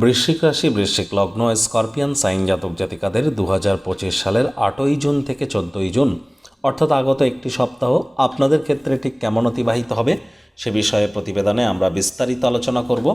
বৃশ্চিক রাশি বৃশ্চিক লগ্ন, স্করপিয়ান সাইন জাতক জাতিকাদের দু হাজার পঁচিশ সালের আটই জুন থেকে চোদ্দই জুন। অর্থাৎ আগত একটি সপ্তাহ আপনাদের ক্ষেত্রে ঠিক কেমন অতিবাহিত হবে সে বিষয়ে প্রতিবেদনে আমরা বিস্তারিত আলোচনা করব।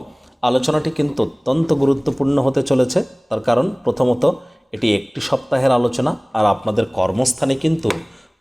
আলোচনাটি কিন্তু অত্যন্ত গুরুত্বপূর্ণ হতে চলেছে। তার কারণ প্রথমত, এটি একটি সপ্তাহের আলোচনা আর আপনাদের কর্মস্থানে কিন্তু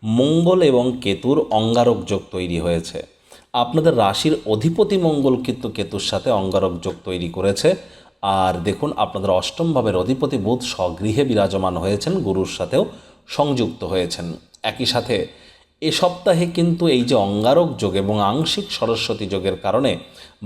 মঙ্গল এবং কেতুর অঙ্গারক যোগ তৈরি হয়েছে। আপনাদের রাশির অধিপতি মঙ্গল কিন্তু কেতুর সাথে অঙ্গারক যোগ তৈরি করেছে। আর দেখুন, আপনাদের অষ্টম ভাবের অধিপতি বুধ স্বগৃহে বিরাজমান হয়েছেন, গুরুর সাথেও সংযুক্ত হয়েছেন। একই সাথে এ সপ্তাহে কিন্তু এই যে অঙ্গারক যোগ এবং আংশিক সরস্বতী যোগের কারণে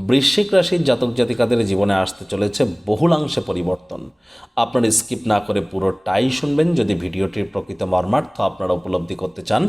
বৃশ্চিক রাশির জাতক জাতিকাদের জীবনে আসতে চলেছে বহুলাংশে পরিবর্তন। আপনারা স্কিপ না করে পুরোটাই শুনবেন, যদি ভিডিওটির প্রকৃত মর্মার্থ আপনারা উপলব্ধি করতে চান।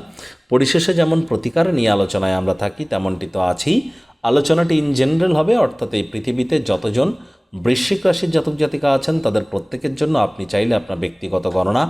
পরিশেষে যেমন প্রতিকার নিয়ে আলোচনায় আমরা থাকি, তেমনটি তো আছেই। আলোচনাটি ইন জেনারেল হবে, অর্থাৎ এই পৃথিবীতে যতজন বৃশ্চিক রাশির জাতক জাতিকা আছেন, তাদের প্রত্যেকের জন্য আপনি চাইলে আপনার ব্যক্তিগত গণনা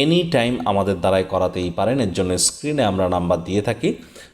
এনি টাইম আমাদের দ্বারাই করাতেই পারেন। এর জন্য স্ক্রিনে আমরা নাম্বার দিয়ে থাকি।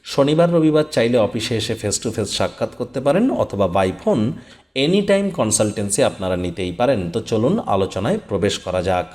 শনিবার, রবিবার চাইলে অফিসে এসে ফেস টু ফেস সাক্ষাৎ করতে পারেন অথবা by phone any time consultancy আপনারা নিতেই পারেন। তো চলুন আলোচনায় প্রবেশ করা যাক।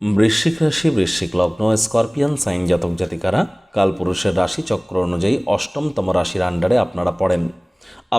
বৃশ্চিক রাশি, বৃশ্চিক লগ্ন স্করপিয়ান সাইন জাতক জাতিকারা, কালপুরুষের রাশি চক্র অনুযায়ী অষ্টমতম রাশির আন্ডারে আপনারা পড়েন।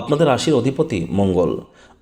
আপনাদের রাশির অধিপতি মঙ্গল।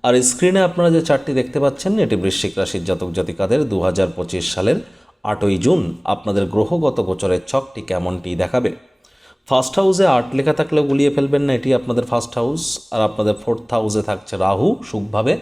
আর স্ক্রিনে আপনারা যে চারটি দেখতে পাচ্ছেন, এটি বৃশ্চিক রাশির জাতক জাতিকাদের দু হাজার পঁচিশ সালের আটই জুন আপনাদের গ্রহগত গোচরের ছকটি কেমনটি দেখাবে? ফার্স্ট হাউসে আট লেখা থাকলেও গুলিয়ে ফেলবেন না, এটি আপনাদের ফার্স্ট হাউস আর আপনাদের ফোর্থ হাউসে থাকছে রাহু সুখভাবে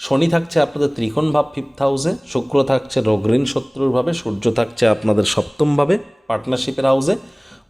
শনি থাকছে আপনাদের ত্রিকোণ ভাব ফিফথ হাউসে শুক্র থাকছে রোগঋণ শত্রুর ভাবে, সূর্য থাকছে আপনাদের সপ্তম ভাবে পার্টনারশিপের হাউসে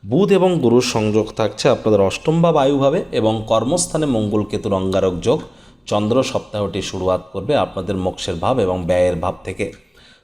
বুধ এবং গুরুর সংযোগ থাকছে আপনাদের অষ্টম বা বায়ুভাবে এবং কর্মস্থানে মঙ্গল কেতুর অঙ্গারক যোগ চন্দ্র সপ্তাহটি শুরুয়াত করবে আপনাদের মোক্ষের ভাব এবং ব্যয়ের ভাব থেকে।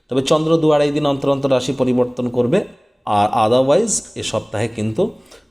তবে চন্দ্র দু আড়াই দিন অন্তর অন্তর রাশি পরিবর্তন করবে আর আদারওয়াইজ এ সপ্তাহে কিন্তু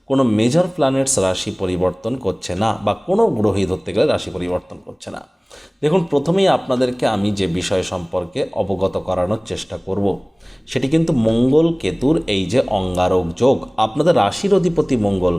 কোনো মেজর প্ল্যানেটস রাশি পরিবর্তন করছে না বা কোনো গ্রহই ধরতে গেলে রাশি পরিবর্তন করছে না। দেখুন, প্রথমেই আপনাদেরকে আমি যে বিষয় সম্পর্কে অবগত করানোর চেষ্টা করব, সেটি কিন্তু মঙ্গল কেতুর এই যে অঙ্গারক যোগ। আপনাদের রাশির অধিপতি মঙ্গল,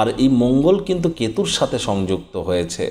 আর এই মঙ্গল কিন্তু কেতুর সাথে সংযুক্ত হয়েছে।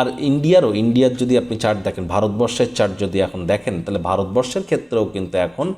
আর ইন্ডিয়ারও, ইন্ডিয়ার যদি আপনি চার্ট দেখেন, ভারতবর্ষের চার্ট যদি এখন দেখেন, তাহলে ভারতবর্ষের ক্ষেত্রেও কিন্তু এখন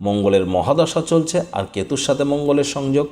মঙ্গলের মহাদশা চলছে, আর কেতুর সাথে মঙ্গলের সংযোগ।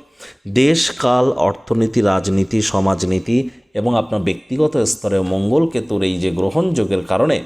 দেশ, কাল, অর্থনীতি, রাজনীতি, সমাজনীতি এবং আপনার ব্যক্তিগত স্তরে মঙ্গল কেতুর এই যে গ্রহণযোগের কারণে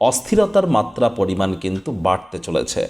অস্থিরতার মাত্রা পরিমাণ কিন্তু বাড়তে চলেছে।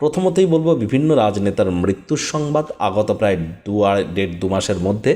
প্রথমতই বলব বিভিন্ন রাজনেতার মৃত্যুর সংবাদ আগত প্রায় দু দেড় দু মাসের মধ্যে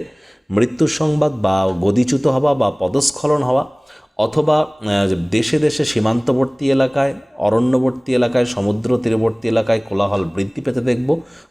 মৃত্যুর সংবাদ বা গদিচ্যুত হওয়া বা পদস্খলন হওয়া অথবা দেশে দেশে সীমান্তবর্তী এলাকায়, অরণ্যবর্তী এলাকায়, সমুদ্র তীরবর্তী এলাকায় কোলাহল বৃদ্ধি পেতে দেখব।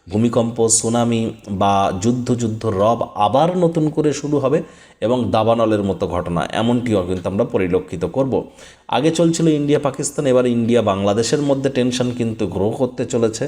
ভূমিকম্প, সুনামি বা যুদ্ধ যুদ্ধ রব আবার নতুন করে শুরু হবে। এবং দাবানলের মতো ঘটনা। এমনটিও কিন্তু আমরা পরিলক্ষিত করব। আগে চলছিল ইন্ডিয়া পাকিস্তান এবার ইন্ডিয়া বাংলাদেশের মধ্যে টেনশন কিন্তু গ্রো করতে চলেছে।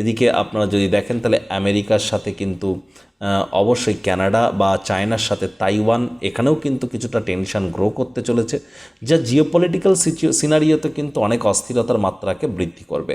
এদিকে আপনারা যদি দেখেন, তাহলে আমেরিকার সাথে কিন্তু অবশ্যই কানাডা বা চায়নার সাথে তাইওয়ান, এখানেও কিন্তু কিছুটা টেনশন গ্রো করতে চলেছে, যা জিওপলিটিক্যাল সিনারিওতে কিন্তু অনেক অস্থিরতার মাত্রাকে বৃদ্ধি করবে।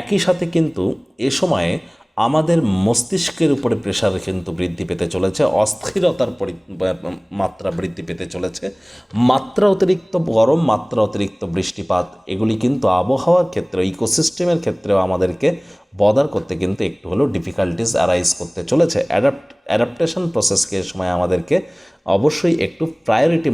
একই সাথে কিন্তু এ সময়ে আমাদের মস্তিষ্কের উপরে প্রেশার কিন্তু বৃদ্ধি পেতে চলেছে, অস্থিরতার পরি- মাত্রা বৃদ্ধি পেতে চলেছে। মাত্রা অতিরিক্ত গরম, মাত্রা অতিরিক্ত বৃষ্টিপাত, এগুলি কিন্তু আবহাওয়ার ক্ষেত্রে ইকোসিস্টেমের ক্ষেত্রেও আমাদেরকে বদার করতে কিন্তু একটু হলেও ডিফিকাল্টিস অ্যারাইজ করতে চলেছে। অ্যাডাপ্ট অ্যাডাপ্টেশন প্রসেসকে সময় আমাদেরকে অবশ্যই একটু প্রায়োরিটি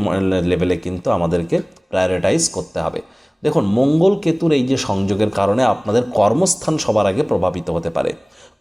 লেভেলে কিন্তু আমাদেরকে প্রায়োরিটাইজ করতে হবে। দেখুন, মঙ্গল কেতুর এই যে সংযোগের কারণে আপনাদের কর্মস্থান সবার আগে প্রভাবিত হতে পারে।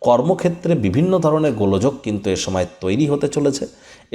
কর্মক্ষেত্রে বিভিন্ন ধরনের গোলযোগ কিন্তু এ সময় তৈরি হতে চলেছে।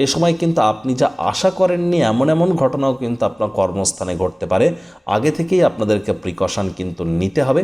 এ সময় কিন্তু আপনি যা আশা করেননি এমন এমন ঘটনাও কিন্তু আপনার কর্মস্থানে ঘটতে পারে। আগে থেকেই আপনাদেরকে প্রিকশন কিন্তু নিতে হবে।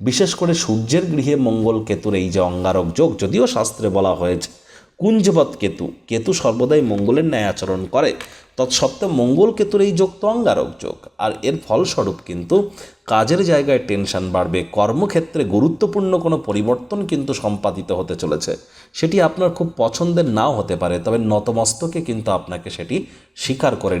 বিশেষ করে সূর্যের গৃহে মঙ্গল কেতুর এই যে অঙ্গারক যোগ, যদিও শাস্ত্রে বলা হয়েছে কুঞ্জবৎ কেতু। কেতু সর্বদাই মঙ্গলের ন্যায় আচরণ করে। তৎসত্ত্বেও মঙ্গল কেতুর এই যোগ তো অঙ্গারক যোগ। আর এর ফলস্বরূপ কিন্তু কাজের জায়গায় টেনশন বাড়বে। কর্মক্ষেত্রে গুরুত্বপূর্ণ কোনো পরিবর্তন কিন্তু সম্পাদিত হতে চলেছে। সেটি আপনার খুব পছন্দের নাও হতে পারে, তবে নতমস্তকে কিন্তু আপনাকে সেটি স্বীকার করে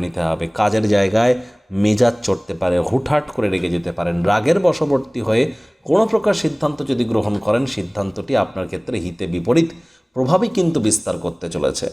নিতে হবে। কাজের জায়গায় মেজাজ চড়তে পারে, হুটহাট করে রেগে যেতে পারেন। রাগের বশবর্তী হয়ে কোনো প্রকার সিদ্ধান্ত যদি গ্রহণ করেন, সিদ্ধান্তটি আপনার ক্ষেত্রে হিতে বিপরীত। প্রভাবই কিন্তু বিস্তার করতে চলেছে।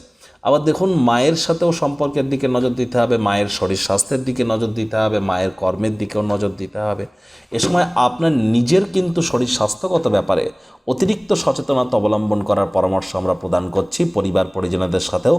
আবার দেখুন, মায়ের সাথেও সম্পর্কের দিকে নজর দিতে হবে, মায়ের শরীর স্বাস্থ্যের দিকে নজর দিতে হবে, মায়ের কর্মের দিকেও নজর দিতে হবে। এ সময় আপনার নিজের কিন্তু শরীর স্বাস্থ্যগত ব্যাপারে অতিরিক্ত সচেতনতা অবলম্বন করার পরামর্শ আমরা প্রদান করছি পরিবার পরিজনদের সাথেও।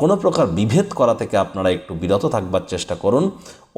কোনো প্রকার বিভেদ করা থেকে আপনারা একটু বিরত থাকবার চেষ্টা করুন।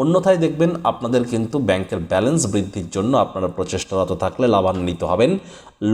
অন্যথায় দেখবেন আপনাদের কিন্তু ব্যাংকের ব্যালেন্স বৃদ্ধির জন্য আপনারা প্রচেষ্টারত থাকলে লাভান্বিত হবেন।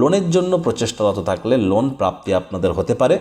লোনের জন্য প্রচেষ্টারত থাকলে লোন প্রাপ্তি আপনাদের হতে পারে।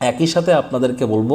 একই সাথে আপনাদেরকে বলব,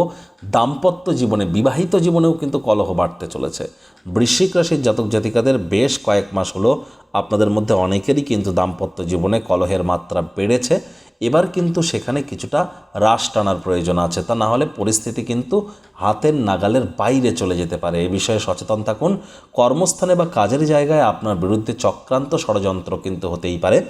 দাম্পত্য জীবনে, বিবাহিত জীবনেও কিন্তু কলহ বাড়তে চলেছে। বৃশ্চিক রাশির জাতক জাতিকাদের বেশ কয়েক মাস হলো আপনাদের মধ্যে অনেকেরই কিন্তু দাম্পত্য জীবনে কলহের মাত্রা বেড়েছে। এবার কিন্তু সেখানে কিছুটা রাশ টানার প্রয়োজন আছে। তা না হলে পরিস্থিতি কিন্তু হাতের নাগালের বাইরে চলে যেতে পারে। এ বিষয়ে সচেতন থাকুন। কর্মস্থানে বা কাজের জায়গায় আপনার বিরুদ্ধে চক্রান্ত ষড়যন্ত্র কিন্তু হতেই পারে।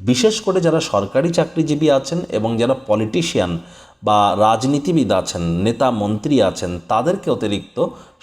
বিশেষ করে যারা সরকারি চাকরিজীবী আছেন এবং যারা পলিটিশিয়ান বা রাজনীতিবিদ আছেন, নেতা মন্ত্রী আছেন, তাদেরকে অতিরিক্ত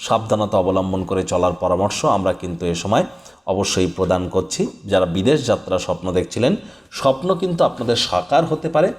সাবধানতা অবলম্বন করে চলার পরামর্শ আমরা কিন্তু এ সময় অবশ্যই প্রদান করছি। যারা বিদেশ যাত্রা স্বপ্ন দেখছিলেন, স্বপ্ন কিন্তু আপনাদের সাকার হতে পারে।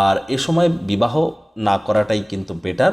আর এ সময় বিবাহ না করাটাই কিন্তু বেটার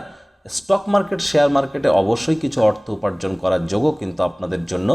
স্টক মার্কেট শেয়ার মার্কেটে অবশ্যই কিছু অর্থ উপার্জন করার যোগও কিন্তু আপনাদের জন্য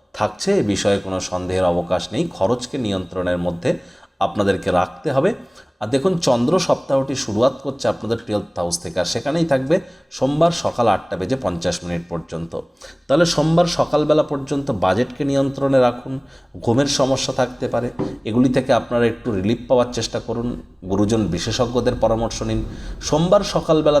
থাকছে। এ বিষয়ে কোনো সন্দেহের অবকাশ নেই। খরচকে নিয়ন্ত্রণের মধ্যে আপনাদেরকে রাখতে হবে। আর দেখুন, চন্দ্র সপ্তাহটি শুরুয়াত করছে আপনাদের টুয়েলথ হাউস থেকে। আর সেখানেই থাকবে সোমবার সকাল আটটা বেজে পঞ্চাশ মিনিট পর্যন্ত। তাহলে সোমবার সকালবেলা পর্যন্ত বাজেটকে নিয়ন্ত্রণে রাখুন। ঘুমের সমস্যা থাকতে পারে। এগুলি থেকে আপনারা একটু রিলিফ পাওয়ার চেষ্টা করুন। গুরুজন বিশেষজ্ঞদের পরামর্শ নিন। সোমবার সকালবেলা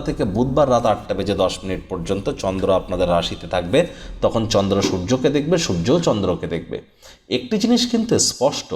থেকে বুধবার রাত আটটা বেজে দশ মিনিট পর্যন্ত চন্দ্র আপনাদের রাশিতে থাকবে। তখন চন্দ্র সূর্যকে দেখবে, সূর্যও চন্দ্রকে দেখবে। একটি জিনিস কিন্তু স্পষ্ট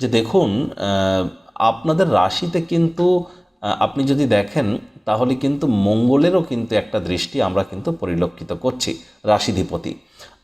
যে দেখুন আপনাদের রাশিতে কিন্তু আপনি যদি দেখেন, তাহলে কিন্তু মঙ্গলেরও কিন্তু একটা দৃষ্টি আমরা কিন্তু পরিলক্ষিত করছি, রাশিধিপতি।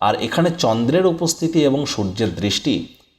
আর এখানে চন্দ্রের উপস্থিতি এবং সূর্যের দৃষ্টি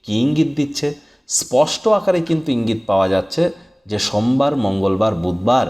কী ইঙ্গিত দিচ্ছে? স্পষ্ট আকারে কিন্তু ইঙ্গিত পাওয়া যাচ্ছে যে সোমবার, মঙ্গলবার, বুধবার,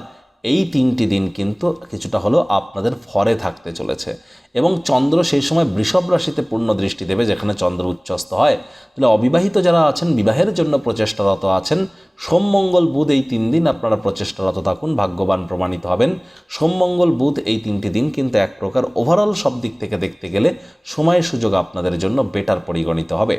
এই তিনটি দিন কিন্তু কিছুটা হলেও আপনাদের ফরে থাকতে চলেছে। এবং চন্দ্র সেই সময় বৃষভ রাশিতে পূর্ণ দৃষ্টি দেবে, যেখানে চন্দ্র উচ্চস্ত হয়। তাহলে অবিবাহিত যারা আছেন, বিবাহের জন্য প্রচেষ্টারত আছেন, সোম, মঙ্গল, বুধ এই তিন দিন আপনারা প্রচেষ্টারত থাকুন, ভাগ্যবান প্রমাণিত হবেন। সোম, মঙ্গল, বুধ এই তিনটি দিন কিন্তু এক প্রকার ওভারঅল সব দিক থেকে দেখতে গেলে সময় সুযোগ আপনাদের জন্য বেটার পরিগণিত হবে।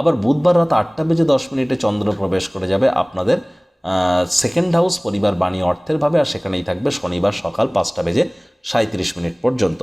আবার বুধবার রাত আটটা বেজে দশ মিনিটে চন্দ্র প্রবেশ করে যাবে আপনাদের সেকেন্ড হাউস পরিবার বাণী অর্থের ভাবে, আর সেখানেই থাকবে শনিবার সকাল পাঁচটা বেজে সাঁত্রিশ মিনিট পর্যন্ত।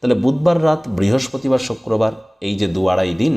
তাহলে বুধবার রাত বৃহস্পতিবার শুক্রবার এই যে দু আড়াই দিন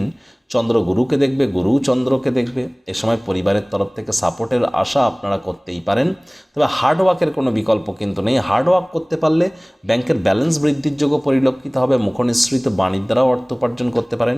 চন্দ্র গুরুকে দেখবে, গুরু চন্দ্রকে দেখবে। এ সময় পরিবারের তরফ থেকে সাপোর্টের আশা আপনারা করতেই পারেন। তবে হার্ডওয়ার্কের কোনো বিকল্প কিন্তু নেই। হার্ডওয়ার্ক করতে পারলে ব্যাংকের ব্যালেন্স বৃদ্ধির যোগ্য পরিলক্ষিত হবে। মুখনিসৃত বাণীর দ্বারাও অর্থ উপার্জন করতে পারেন।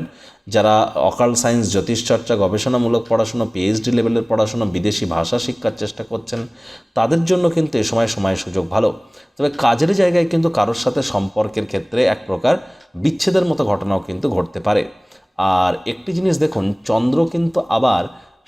যারা অকাল সায়েন্স জ্যোতিষচর্চা গবেষণামূলক পড়াশুনো পিএইচডি লেভেলের পড়াশুনো, বিদেশি ভাষা শিক্ষার চেষ্টা করছেন, তাদের জন্য কিন্তু এ সময় সময় সুযোগ ভালো। তবে কাজের জায়গায় কিন্তু কারোর সাথে সম্পর্কের ক্ষেত্রে এক প্রকার বিচ্ছেদের মতো ঘটনাও কিন্তু ঘটতে পারে। আর একটি জিনিস দেখুন, চন্দ্র কিন্তু আবার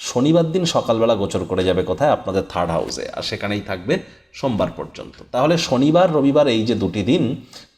শনিবার দিন সকালবেলা গোচর করে যাবে কোথায়? আপনাদের থার্ড হাউসে আর সেখানেই থাকবে সোমবার পর্যন্ত। তাহলে শনিবার, রবিবার এই যে দুটি দিন,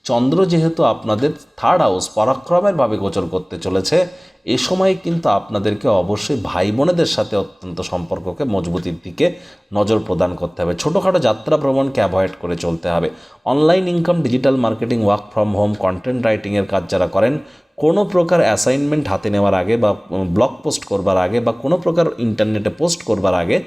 চন্দ্র যেহেতু আপনাদের থার্ড হাউস পরাক্রমের ভাবে গোচর করতে চলেছে, এ সময় কিন্তু আপনাদেরকে অবশ্যই ভাই বোনেদের সাথে অত্যন্ত সম্পর্ককে মজবুতির দিকে নজর প্রদান করতে হবে। ছোটোখাটো যাত্রা ভ্রমণকে অ্যাভয়েড করে চলতে হবে। Online income digital marketing work from home content রাইটিংয়ের কাজ যারা করেন কোনো প্রকার অ্যাসাইনমেন্ট হাতে নেওয়ার আগে বা ব্লগ পোস্ট করবার আগে বা কোনো প্রকার ইন্টারনেটে পোস্ট করবার আগে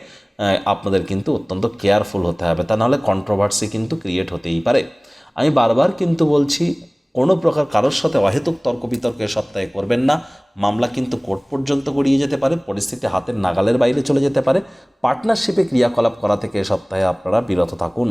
আপনাদের কিন্তু অত্যন্ত কেয়ারফুল হতে হবে। তা নাহলে কন্ট্রোভার্সি কিন্তু ক্রিয়েট হতেই পারে। আমি বারবার কিন্তু বলছি, কোনো প্রকার কারোর সাথে অহেতুক তর্ক বিতর্ক এ সপ্তাহে করবেন না। মামলা কিন্তু কোর্ট পর্যন্ত গড়িয়ে যেতে পারে, পরিস্থিতি হাতের নাগালের বাইরে চলে যেতে পারে। পার্টনারশিপে ক্রিয়াকলাপ করা থেকে এ সপ্তাহে আপনারা বিরত থাকুন।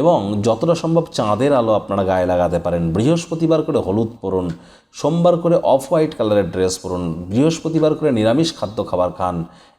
এবং যতটা সম্ভব চাঁদের আলো আপনারা গায়ে লাগাতে পারেন। বৃহস্পতিবার করে হলুদ পরুন, সোমবার করে অফ হোয়াইট কালারের ড্রেস পরুন, বৃহস্পতিবার করে নিরামিষ খাদ্য খাবার খান,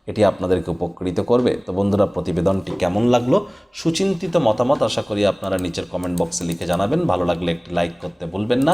এটি আপনাদেরকে উপকৃত করবে। তো বন্ধুরা, প্রতিবেদনটি কেমন লাগল? সুচিন্তিত মতামত আশা করি আপনারা নিচের কমেন্ট বক্সে লিখে জানাবেন। ভালো লাগলে একটি লাইক করতে ভুলবেন না।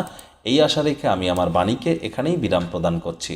এই আশা রেখে আমি আমার বাণীকে এখানেই বিরাম প্রদান করছি।